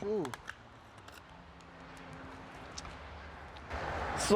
ส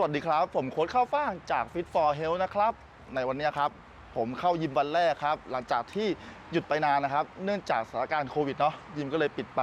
วัสดีครับ ผมโค้ดข้าวฟ่างจาก Fit for Health นะครับ ในวันนี้ครับ ผมเข้ายิมวันแรกครับ หลังจากที่หยุดไปนานนะครับ เนื่องจากสถานการณ์โควิดเนาะยิมก็เลยปิดไป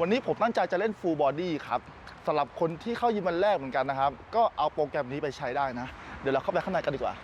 วันนี้ผมตั้งใจจะเล่น Full Body ครับสำหรับคนที่เข้ายิมวันแรกเหมือนกันนะครับ ก็เอาโปรแกรมนี้ไปใช้ได้นะ เดี๋ยวเราเข้าไปข้างในกันดีกว่า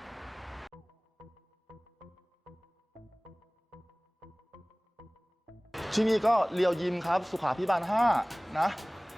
ที่นี่ก็เรียวยิมครับ สุขาพิบาล 5 นะ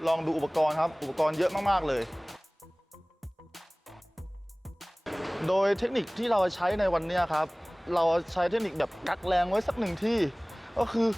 ลองดูอุปกรณ์ครับ อุปกรณ์เยอะมาก ๆ เลย โดยเทคนิคที่เราใช้ในวันนี้ครับ เราใช้เทคนิคแบบกักแรงไว้สักหนึ่งที่ ก็คือ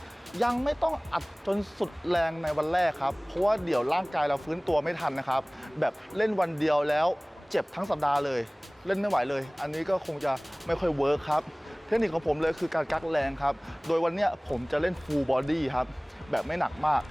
ยังไม่ต้องอัดจนสุดแรงในวันแรกครับ เพราะว่าเดี๋ยวร่างกายเราฟื้นตัวไม่ทันนะครับ แบบเล่นวันเดียวแล้วเจ็บทั้งสัปดาห์เลย เล่นไม่ไหวเลย อันนี้ก็คงจะไม่ค่อยเวิร์คครับ ทคนิคของผมเลยคือการกักแรงครับ โดยวันนี้ผมจะเล่น full body ครับ แบบไม่หนักมาก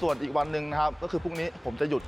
ส่วนอีกวันหนึ่งนะครับ ก็คือพรุ่งนี้ผมจะหยุด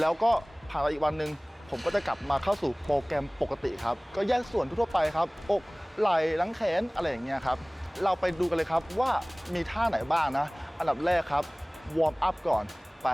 แล้วก็ผ่านไปอีกวันหนึ่งผมก็จะกลับมาเข้าสู่โปรแกรมปกติครับ ก็แยกส่วนทั่วไปครับ อกไหล่หลังแขนอะไรอย่างเงี้ยครับ เราไปดูกันเลยครับว่ามีท่าไหนบ้างนะ อันดับแรกครับวอร์มอัพก่อนไป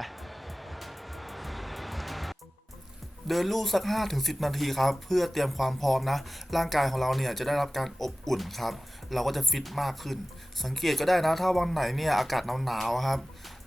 เดินลู่สัก 5-10 นาทีครับ เพื่อเตรียมความพร้อมนะ ร่างกายของเราเนี่ยจะได้รับการอบอุ่นครับ เราก็จะฟิตมากขึ้น สังเกตก็ได้นะถ้าวันไหนเนี่ยอากาศหนาวๆครับ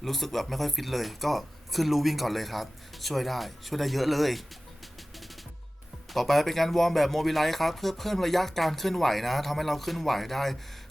รู้สึกแบบไม่ค่อยฟิตเลย ก็ขึ้นลู่วิ่งก่อนเลยครับ ช่วยได้ช่วยได้เยอะเลย ต่อไปเป็นการวอร์มแบบโมบิไลซ์ครับ เพื่อเพิ่มระยะการเคลื่อนไหวนะทำให้เราเคลื่อนไหวได้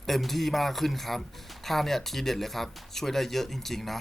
เต็มที่มากขึ้นครับท่าเนี่ยทีเด็ดเลยครับ ช่วยได้เยอะจริง ๆ นะ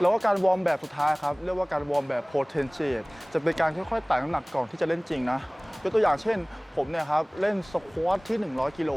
แล้วก็การวอร์มแบบสุดท้ายครับเรียกว่าการวอร์มแบบ potentiate จะเป็นการค่อยๆไต่น้ำหนักก่อนที่จะเล่นจริงนะยกตัวอย่างเช่น ผมเนี่ยครับเล่นสควอตที่ 100 กิโล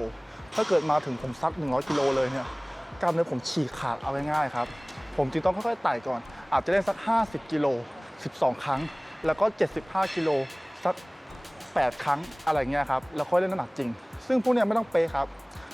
ถ้าเกิดมาถึงผมซัด 100 กิโลเลยเนี่ยกล้ามเนื้อผมฉีกขาดเอาง่ายๆครับ ผมจึงต้องค่อยๆไต่ก่อน อาจจะเล่นสัก 50 กิโล 12 ครั้ง แล้วก็ 75 กิโลสัก 8 ครั้งอะไรเงี้ยครับ แล้วค่อยเล่นน้ำหนักจริง ซึ่งพวกเนี้ยไม่ต้องเป๊ะครับ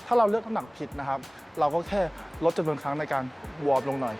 ถ้าเราเลือกน้ำหนักผิดนะครับ เราก็แค่ลดจำนวนครั้งในการวอร์มลงหน่อย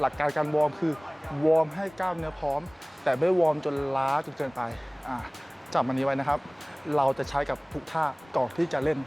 หลักการการวอร์มคือวอร์มให้กล้ามเนื้อพร้อม แต่ไม่วอร์มจนล้าจนเกินไปอ่าจำมันนี้ไว้นะครับ เราจะใช้กับทุกท่าก่อนที่จะเล่น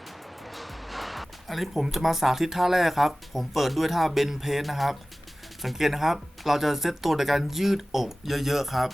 อันนี้ผมจะมาสาธิตท่าแรกครับ ผมเปิดด้วยท่าเบนเพสนะครับ สังเกตนะครับ เราจะเซตตัวโดยการยืดอกเยอะๆครับ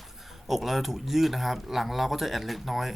อกเราจะถูกยืดนะครับ หลังเราก็จะแอนเล็กน้อย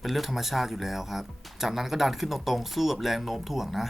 เป็นเรื่องธรรมชาติอยู่แล้วครับ จากนั้นก็ดันขึ้นตรงๆสู้กับแรงโน้มถ่วงนะ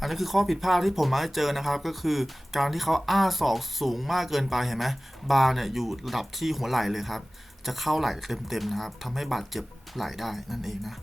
อันนี้คือข้อผิดพลาดที่ผมมาเจอนะครับ ก็คือการที่เขาอ้าศอกสูงมากเกินไปเห็นไหมบาร์เนี่ยอยู่ระดับที่หัวไหล่เลยครับ จะเข้าไหล่เต็มๆนะครับทำให้บาดเจ็บไหล่ได้นั่นเองนะ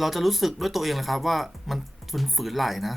เราจะรู้สึกด้วยตัวเองเลยครับว่ามันฝืนฝืนไหล่นะ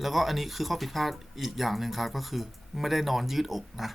แล้วก็อันนี้คือข้อผิดพลาดอีกอย่างหนึ่งครับ ก็คือไม่ได้นอนยืดอกนะ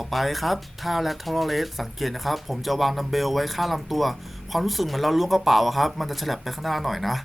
ต่อไปครับท่า lateral raise สังเกตนะครับ ผมจะวางดัมเบลไว้ข้างลำตัว ความรู้สึกเหมือนเราล้วงกระเป๋าครับ มันจะฉลับไปข้างหน้าหน่อยนะ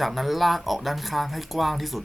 จากนั้นลากออกด้านข้างให้กว้างที่สุด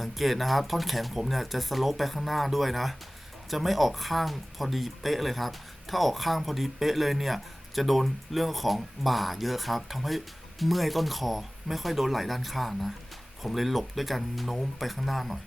สังเกตนะครับ ท่อนแขนผมเนี่ยจะสโลปไปข้างหน้าด้วยนะ จะไม่ออกข้างพอดีเป๊ะเลยครับ ถ้าออกข้างพอดีเป๊ะเลยเนี่ยจะโดนเรื่องของบ่าเยอะครับทำให้เมื่อยต้นคอ ไม่ค่อยโดนไหล่ด้านข้างนะ ผมเลยหลบด้วยการโน้มไปข้างหน้าหน่อย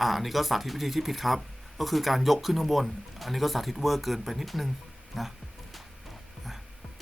อ่าอันนี้ก็สาธิตวิธีที่ผิดครับ ก็คือการยกขึ้นข้างบน อันนี้ก็สาธิตเวอร์เกินไปนิดนึงนะ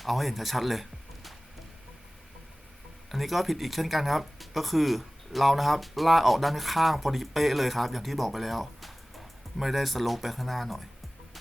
เอาให้เห็นชัดๆเลย อันนี้ก็ผิดอีกเช่นกันครับ ก็คือเรานะครับลากออกด้านข้างพอดีเป๊ะเลยครับ อย่างที่บอกไปแล้ว ไม่ได้สโลปไปข้างหน้าหน่อย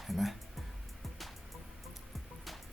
เห็นไหม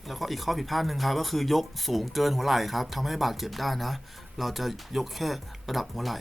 แล้วก็อีกข้อผิดพลาดหนึ่งครับ ก็คือยกสูงเกินหัวไหล่ครับทำให้บาดเจ็บได้นะ เราจะยกแค่ระดับหัวไหล่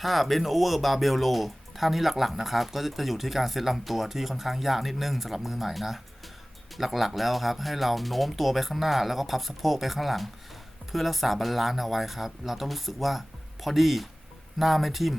ถ้าเบนโอเวอร์บาร์เบลโล ท่านี้หลักๆนะครับ ก็จะอยู่ที่การเซตลำตัวที่ค่อนข้างยากนิดนึงสำหรับมือใหม่นะ หลักๆแล้วครับ ให้เราโน้มตัวไปข้างหน้า แล้วก็พับสะโพกไปข้างหลัง เพื่อรักษาบาลานซ์เอาไว้ครับ เราต้องรู้สึกว่าพอดีหน้าไม่ทิ่ม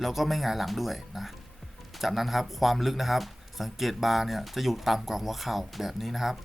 แล้วก็ไม่หงายหลังด้วยนะ จากนั้นครับความลึกนะครับ สังเกตบาร์เนี่ยจะอยู่ต่ำกว่าหัวเข่าแบบนี้นะครับ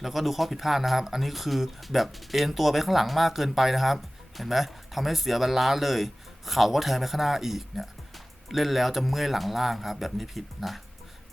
แล้วก็ดูข้อผิดพลาดนะครับ อันนี้คือแบบเอ็นตัวไปข้างหลังมากเกินไปนะครับ เห็นไหม ทำให้เสียบาลานซ์เลย เข่าก็แทงไปข้างหน้าอีกเนี่ย เล่นแล้วจะเมื่อยหลังล่างครับ แบบนี้ผิดนะ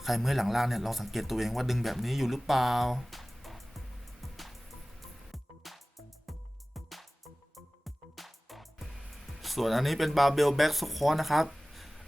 ใครเมื่อยหลังล่างเนี่ยลองสังเกตตัวเองว่าดึงแบบนี้อยู่หรือเปล่าส่วนอันนี้เป็นบาร์เบลแบ็กสควอตนะครับ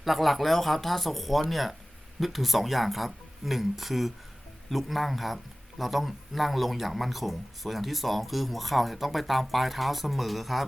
หลักๆแล้วครับ ถ้าสควอตเนี่ย นึกถึง 2 อย่างครับ 1 คือลุกนั่งครับ เราต้องนั่งลงอย่างมั่นคง ส่วนอย่างที่ 2 คือหัวเข่าเนี่ยต้องไปตามปลายเท้าเสมอครับ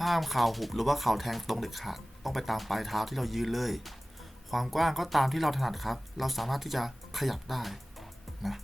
ห้ามเข่าหุบหรือว่าเข่าแทงตรงเด็ดขาดต้องไปตามปลายเท้าที่เรายืนเลย ความกว้างก็ตามที่เราถนัดครับ เราสามารถที่จะขยับได้นะ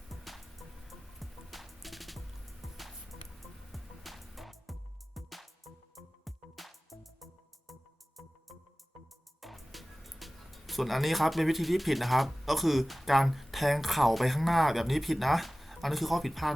ส่วนอันนี้ครับเป็นวิธีที่ผิดนะครับ ก็คือการแทงเข่าไปข้างหน้าแบบนี้ผิดนะ อันนี้คือข้อผิดพลาด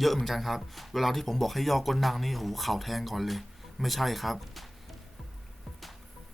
เยอะเหมือนกันครับ เวลาที่ผมบอกให้ย่อก้นนั่งนี่โหเข่าแทงก่อนเลย ไม่ใช่ครับ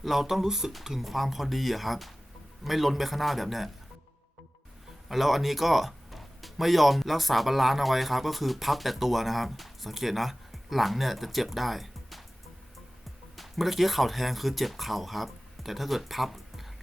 เราต้องรู้สึกถึงความพอดีอะครับ ไม่ล้นไปข้างหน้าแบบเนี้ยแล้วอันนี้ก็ไม่ยอมรักษาบาลานซ์เอาไว้ครับ ก็คือพับแต่ตัวนะครับ สังเกตนะ หลังเนี่ยจะเจ็บได้ เมื่อกี้เข่าแทงคือเจ็บเข่าครับ แต่ถ้าเกิดพับ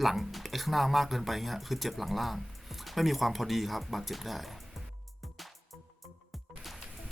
หลังไอ้ข้างหน้ามากเกินไปเงี้ยคือเจ็บหลังล่าง ไม่มีความพอดีครับ บาดเจ็บได้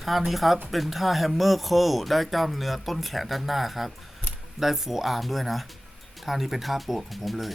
ท่านี้ครับ เป็นท่าแฮมเมอร์โคได้กล้ามเนื้อต้นแขนด้านหน้าครับ ได้โฟอาร์มด้วยนะ ท่านี้เป็นท่าโปรดของผมเลย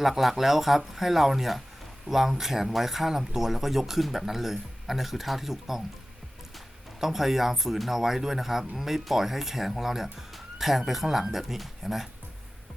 หลักๆแล้วครับ ให้เราเนี่ยวางแขนไว้ข้างลำตัวแล้วก็ยกขึ้นแบบนั้นเลย อันนี้คือท่าที่ถูกต้อง ต้องพยายามฝืนเอาไว้ด้วยนะครับ ไม่ปล่อยให้แขนของเราเนี่ย แทงไปข้างหลังแบบนี้เห็นไหม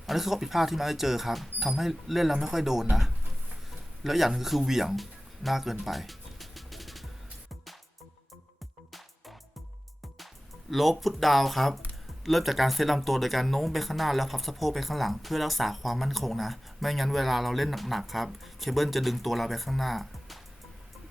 อันนี้คือข้อผิดพลาดที่มาได้เจอครับทำให้เล่นแล้วไม่ค่อยโดนนะ แล้วอย่างหนึงก็คือเหวี่ยงมากเกินไป ลบพุทดาวครับ เริ่มจากการเซตลำตัวโดยการโน้มไปข้างหน้าแล้วพับสะโพกไปข้างหลัง เพื่อรักษาความมั่นคงนะ ไม่งั้นเวลาเราเล่นหนักๆครับ เคเบิลจะดึงตัวเราไปข้างหน้า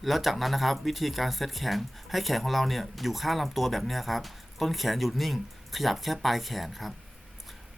แล้วจากนั้นนะครับ วิธีการเซตแขนให้แขนของเราเนี่ยอยู่ข้างลำตัวแบบนี้ครับ ต้นแขนอยู่นิ่ง ขยับแค่ปลายแขนครับ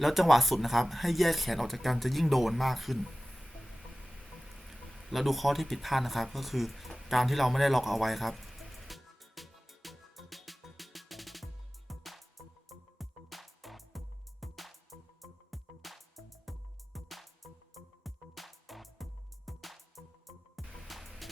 แล้วจังหวะสุดนะครับ ให้แยกแขนออกจากกันจะยิ่งโดนมากขึ้นแล้วดูข้อที่ผิดพลาดนะครับ ก็คือการที่เราไม่ได้ล็อกเอาไว้ครับ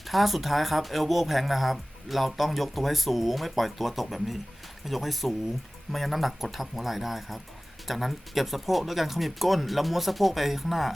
ท่าสุดท้ายครับ elbow plank นะครับ เราต้องยกตัวให้สูง ไม่ปล่อยตัวตกแบบนี้ให้ยกให้สูงไม่งั้นน้ำหนักกดทับหัวไหล่ได้ครับ จากนั้นเก็บสะโพกด้วยการขมิบก้น แล้วม้วนสะโพกไปข้างหน้า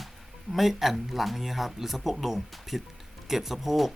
ไม่แอนหลังอย่างนี้ครับ หรือสะโพกโด่งผิด เก็บสะโพก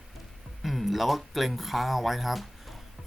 อืมแล้วก็เกรงค้างเอาไว้นะครับ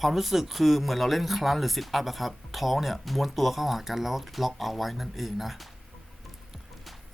ความรู้สึกคือเหมือนเราเล่นคลันหรือซิทอัพอะครับ ท้องเนี่ยม้วนตัวเข้าหากันแล้วก็ล็อกเอาไว้นั่นเองนะ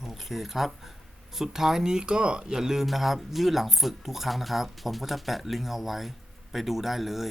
โอเคครับ สุดท้ายนี้ก็อย่าลืมนะครับ ยืดหลังฝึกทุกครั้งนะครับ ผมก็จะแปะลิงก์เอาไว้ไปดูได้เลย